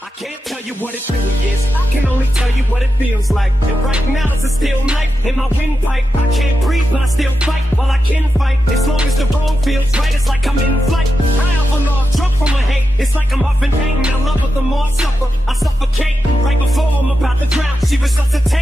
I can't tell you what it really is. I can only tell you what it feels like. And right now it's a steel knife in my windpipe. I can't breathe, but I still fight. While I can fight, as long as the road feels right, it's like I'm in flight. High off a log, drunk from a hate. It's like I'm huffing pain. Now love, but the more I suffer, I suffocate. Right before I'm about to drown, she resuscitates.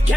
Halo,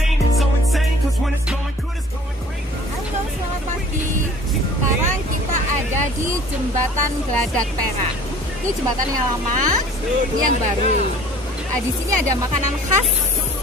selamat pagi. Sekarang kita ada di jembatan Geladak Perak. Itu jembatan yang lama, ini yang baru. Nah, di sini ada makanan khas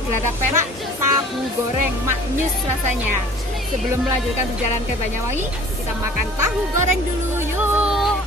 Geladak Perak, tahu goreng, maknyus rasanya. Sebelum melanjutkan perjalanan ke Banyuwangi, kita makan tahu goreng dulu, yuk.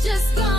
Just gonna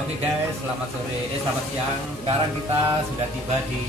Oke guys, selamat sore, eh selamat siang. Sekarang kita sudah tiba di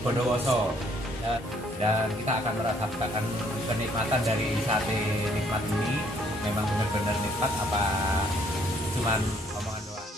Bondowoso Ya, dan kita akan merasakan kenikmatan dari sate nikmat ini. Memang benar-benar nikmat apa cuman omongan doang.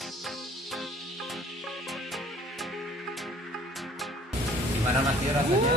Gimana Mas rasanya?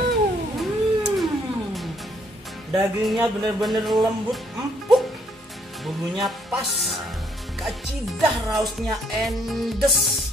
Dagingnya bener-bener lembut, empuk. Bumbunya pas. Kacidah rausnya endes.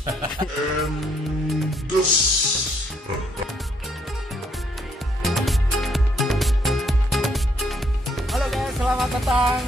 Halo guys, selamat datang.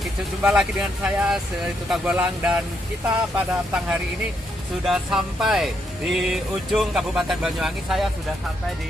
Kita jumpa lagi dengan saya, itu Tagwalang dan kita pada petang hari ini sudah sampai di ujung Kabupaten Banyuwangi. Saya sudah sampai di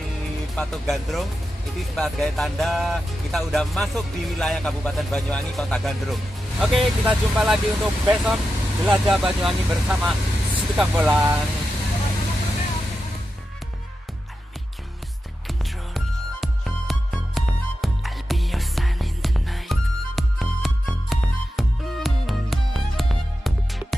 Patuk Gandrung. Itu sebagai tanda kita udah masuk di wilayah Kabupaten Banyuwangi, Kota Gandrung. Oke, kita jumpa lagi untuk besok jelajah Banyuwangi bersama Situ Bolang.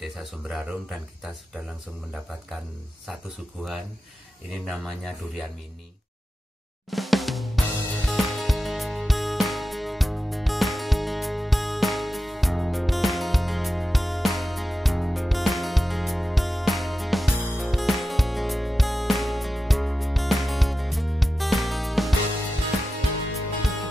Desa Sumberarum dan kita sudah langsung mendapatkan satu suguhan. Ini namanya durian mini.